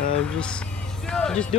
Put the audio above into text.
Uh, just, just do it.